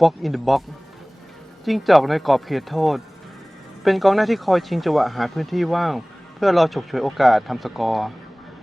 Fox in the Box จิ้งจอกในกรอบเขตโทษ เป็นกองหน้าที่คอยชิงจังหวะหาพื้นที่ว่าง เพื่อรอฉกฉวยโอกาสทำสกอร์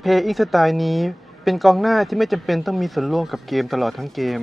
เพย์อิงสไตล์นี้เป็นกองหน้าที่ไม่จำเป็นต้องมีส่วนร่วมกับเกมตลอดทั้งเกม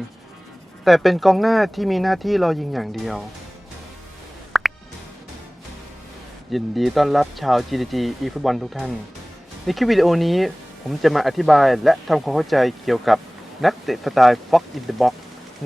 แต่เป็นกองหน้าที่มีหน้าที่รอยิงอย่างเดียว ยินดีต้อนรับชาว GDG อีฟุตบอลทุกท่าน ในคลิปวิดีโอนี้ผมจะมาอธิบายและทำความเข้าใจเกี่ยวกับนักเตะสไตล์ Fox in the Box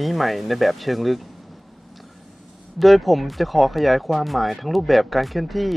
นี้ใหม่ในแบบเชิงลึก โดยผมจะขอขยายความหมายทั้งรูปแบบการเคลื่อนที่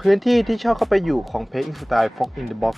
พื้นที่ที่ชอบเข้าไปอยู่ของ Playing Style Fox in the Box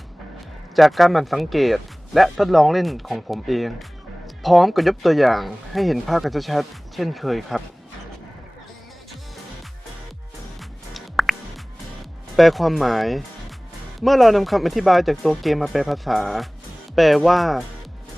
จากการมันสังเกตและทดลองเล่นของผมเอง พร้อมกับยกตัวอย่างให้เห็นภาพกันชัดๆเช่นเคยครับ แปลความหมาย เมื่อเรานำคำอธิบายจากตัวเกมมาแปลภาษา แปลว่า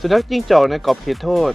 สุนัขจิ้งจอกในกรอบเขตโทษ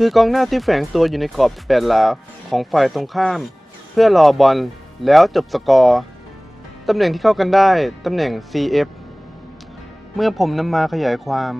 คือกองหน้าที่แฝงตัวอยู่ในกรอบ 18 หลาของฝ่ายตรงข้าม เพื่อรอบอลแล้วจบสกอร์ ตำแหน่งที่เข้ากันได้ ตำแหน่ง CF เมื่อผมนำมาขยายความ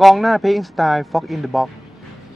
กองหน้า Playing Style Fox in the Box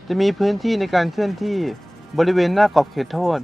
จะมีพื้นที่ในการเคลื่อนที่บริเวณหน้ากรอบเขตโทษ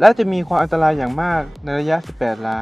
และจะมีความอันตรายอย่างมากในระยะ 18 หลา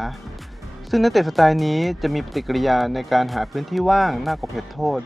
ซึ่งนักเตะสไตล์นี้จะมีปฏิกิริยาในการหาพื้นที่ว่างหน้ากรอบเขตโทษ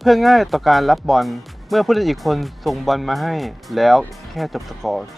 เพื่อง่ายต่อการรับบอล เมื่อผู้เล่นอีกคนส่งบอลมาให้แล้วแค่จบสกอร์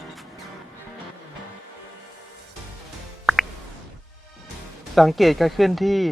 สังเกตการเคลื่อนที่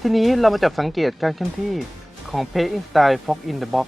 ทีนี้เรามาจับสังเกตการเคลื่อนที่ของ Playing Style Fox in the Box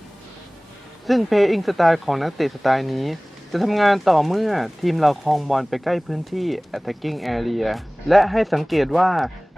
ซึ่ง Playing Style ของนักเตะสไตล์นี้ จะทำงานต่อเมื่อทีมเราครองบอลไปใกล้พื้นที่ attacking area และให้สังเกตว่า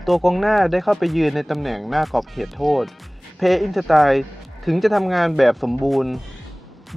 ตัวกองหน้าได้เข้าไปยืนในตำแหน่งหน้ากรอบเขตโทษ Playing Style ถึงจะทำงานแบบสมบูรณ์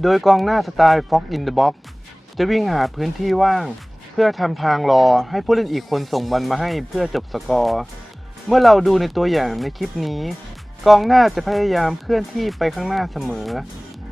โดยกองหน้าสไตล์ Fox in the Box จะวิ่งหาพื้นที่ว่าง เพื่อทำทางรอให้ผู้เล่นอีกคนส่งบอลมาให้เพื่อจบสกอร์ เมื่อเราดูในตัวอย่างในคลิปนี้ กองหน้าจะพยายามเคลื่อนที่ไปข้างหน้าเสมอ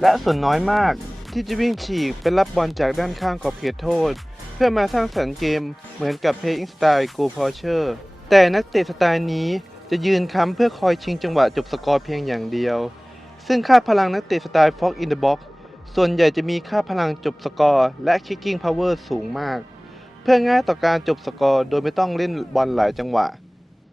และส่วนน้อยมากที่จะวิ่งฉีกเป็นรับบอลจากด้านข้างกรอบเขตโทษ เพื่อมาสร้างสรรค์เกมเหมือนกับ Playing Style Go Poacher แต่นักเตะสไตล์นี้จะยืนค้ำเพื่อคอยชิงจังหวะจบสกอร์เพียงอย่างเดียว ซึ่งค่าพลังนักเตะสไตล์ Fox in the Box ส่วนใหญ่จะมีค่าพลังจบสกอร์ และ Kicking Power สูงมาก เพื่อง่ายต่อการจบสกอร์ โดยไม่ต้องเล่นบอลหลายจังหวะ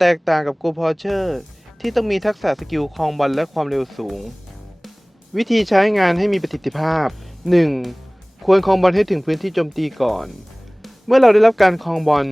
แตกต่างกับ Go Poacher ที่ต้องมีทักษะสกิลครองบอลและความเร็วสูง วิธีใช้งานให้มีประสิทธิภาพ 1. ควรครองบอลให้ถึงพื้นที่โจมตีก่อน เมื่อเราได้รับการครองบอล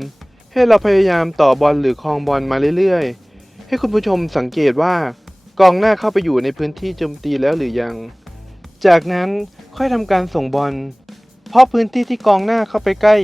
ให้เราพยายามต่อบอลหรือครองบอลมาเรื่อยๆ ให้คุณผู้ชมสังเกตว่า กองหน้าเข้าไปอยู่ในพื้นที่โจมตีแล้วหรือยัง จากนั้นค่อยทำการส่งบอล เพราะพื้นที่ที่กองหน้าเข้าไปใกล้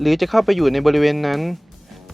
หรือจะเข้าไปอยู่ในบริเวณนั้น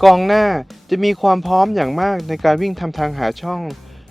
กองหน้าจะมีความพร้อมอย่างมากในการวิ่งทำทางหาช่อง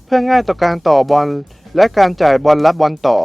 เพื่อง่ายต่อการต่อบอลและการจ่ายบอลรับบอลต่อ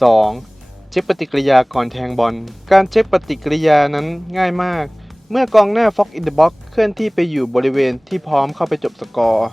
2. เช็คปฏิกิริยาก่อนแทงบอล การเช็คปฏิกิริยานั้นง่ายมาก เมื่อกองหน้า Fox in the Box เคลื่อนที่ไปอยู่บริเวณที่พร้อมเข้าไปจบสกอร์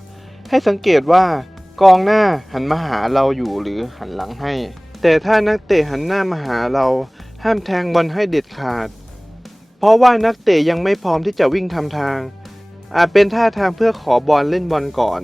ให้สังเกตว่ากองหน้าหันมาหาเราอยู่หรือหันหลังให้ แต่ถ้านักเตะหันหน้ามาหาเราห้ามแทงบอลให้เด็ดขาด เพราะว่านักเตะยังไม่พร้อมที่จะวิ่งทำทาง อาจเป็นท่าทางเพื่อขอบอลเล่นบอลก่อน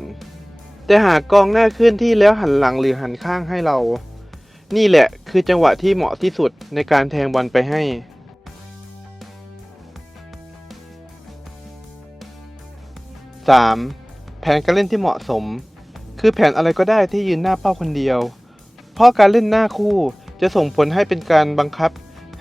แต่หากกองหน้าเคลื่อนที่แล้วหันหลังหรือหันข้างให้เรา นี่แหละคือจังหวะที่เหมาะที่สุดในการแทงบอลไปให้ 3. แผนการเล่นที่เหมาะสม คือแผนอะไรก็ได้ที่ยืนหน้าเป้าคนเดียว เพราะการเล่นหน้าคู่จะส่งผลให้เป็นการบังคับ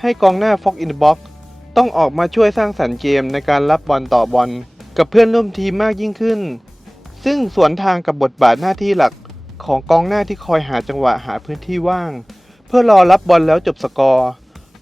ให้กองหน้า Fox in the Box ต้องออกมาช่วยสร้างสรรค์เกมในการรับบอลต่อบอล กับเพื่อนร่วมทีมมากยิ่งขึ้น ซึ่งสวนทางกับบทบาทหน้าที่หลักของกองหน้าที่คอยหาจังหวะหาพื้นที่ว่าง เพื่อรอรับบอลแล้วจบสกอร์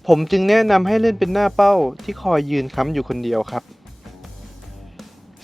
ผมจึงแนะนำให้เล่นเป็นหน้าเป้าที่คอยยืนค้ำอยู่คนเดียวครับ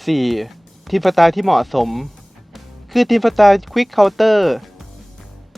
4. ทีมสไตล์ที่เหมาะสม คือทีมสไตล์ควิกเคาน์เตอร์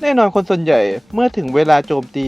แน่นอนคนส่วนใหญ่เมื่อถึงเวลาโจมตี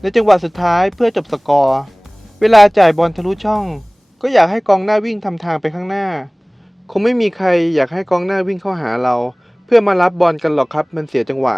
ในจังหวะสุดท้ายเพื่อจบสกอร์ เวลาจ่ายบอลทะลุช่อง ก็อยากให้กองหน้าวิ่งทำทางไปข้างหน้า คงไม่มีใครอยากให้กองหน้าวิ่งเข้าหาเรา เพื่อมารับบอลกันหรอกครับมันเสียจังหวะ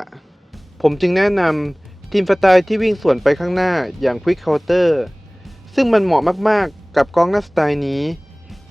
ผมจึงแนะนำทีมสไตล์ที่วิ่งสวนไปข้างหน้าอย่างควิกเคาน์เตอร์ซึ่งมันเหมาะมากๆ กับกองหน้าสไตล์นี้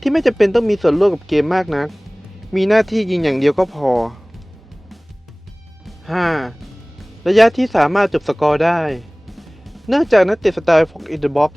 ที่ไม่จำเป็นต้องมีส่วนร่วมกับเกมมากนัก มีหน้าที่ยิงอย่างเดียวก็พอ 5. ระยะที่สามารถจบสกอร์ได้ เนื่องจากนักเตะสไตล์ฟอกอินเดอะบ็อก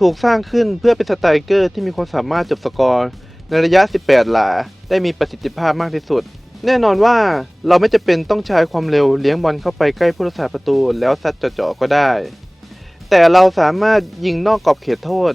ถูกสร้างขึ้นเพื่อเป็นสไตรเกอร์ที่มีความสามารถจบสกอร์ ในระยะ 18 หลา ได้มีประสิทธิภาพมากที่สุด แน่นอนว่าเราไม่จะเป็นต้องใช้ความเร็วเลี้ยงบอลเข้าไปใกล้ผู้รักษาประตูแล้วซัดจ่อๆก็ได้ แต่เราสามารถยิงนอกกรอบเขตโทษ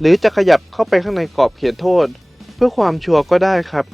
หรือจะขยับเข้าไปข้างในกรอบเขตโทษ เพื่อความชัวร์ก็ได้ครับ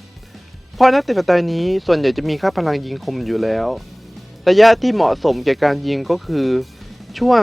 เพราะนักเตะสไตล์นี้ส่วนใหญ่จะมีค่าพลังยิงคมอยู่แล้ว ระยะที่เหมาะสมแก่การยิงก็คือช่วง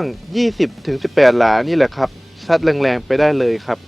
20-18 หลานี่แหละครับซัดแรงๆไปได้เลยครับ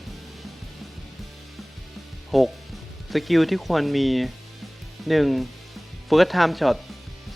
6. สกิลที่ควรมี 1. First Time Shot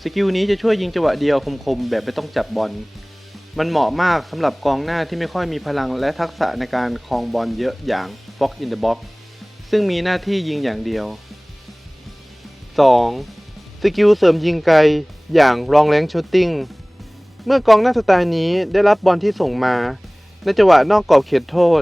สกิลนี้จะช่วยยิงจังหวะเดียวคมๆ แบบไม่ต้องจับบอล มันเหมาะมากสำหรับกองหน้าที่ไม่ค่อยมีพลังและทักษะในการครองบอลเยอะอย่าง Fox in the Box ซึ่งมีหน้าที่ยิงอย่างเดียว 2. สกิลเสริมยิงไกลอย่างรองแรงชูตติ้งเมื่อกองหน้าสไตล์นี้ได้รับบอลที่ส่งมา ในจังหวะนอกกรอบเขตโทษ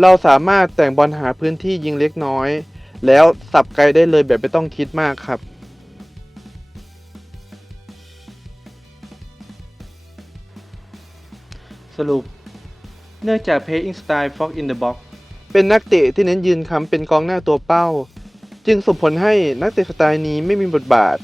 เราสามารถแต่งบอลหาพื้นที่ยิงเล็กน้อย แล้วสับไกลได้เลยแบบไม่ต้องคิดมากครับ สรุป เนื่องจาก Playing Style Fox in the Box เป็นนักเตะที่เน้นยืนค้ำเป็นกองหน้าตัวเป้า จึงส่งผลให้นักเตะสไตล์นี้ไม่มีบทบาท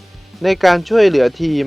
ในการช่วยเหลือทีม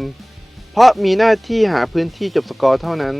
เพราะมีหน้าที่หาพื้นที่จบสกอร์เท่านั้น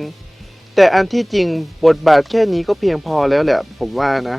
แต่อันที่จริงบทบาทแค่นี้ก็เพียงพอแล้วแหละผมว่านะ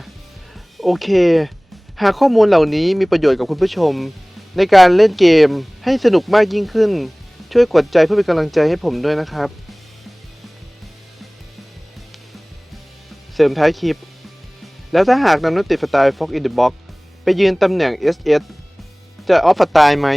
โอเค หากข้อมูลเหล่านี้มีประโยชน์กับคุณผู้ชม ในการเล่นเกมให้สนุกมากยิ่งขึ้น ช่วยกดใจเพื่อเป็นกำลังใจให้ผมด้วยนะครับ เสริมท้ายคลิป แล้วถ้าหากนำนักเตะสไตล์ Fox in the Box ไปยืนตำแหน่ง SS จะออฟสไตล์ไหม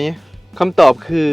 คำตอบคือ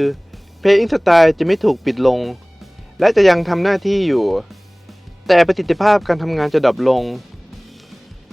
Playing Style จะไม่ถูกปิดลง และจะยังทำหน้าที่อยู่ แต่ประสิทธิภาพการทำงานจะดรอปลง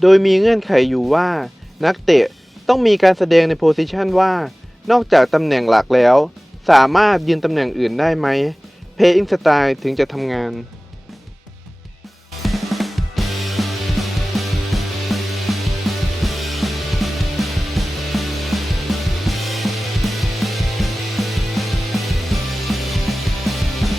โดยมีเงื่อนไขอยู่ว่านักเตะต้องมีการแสดงในโพซิชันว่า นอกจากตำแหน่งหลักแล้ว สามารถยืนตำแหน่งอื่นได้ไหม Playing Style ถึงจะทำงาน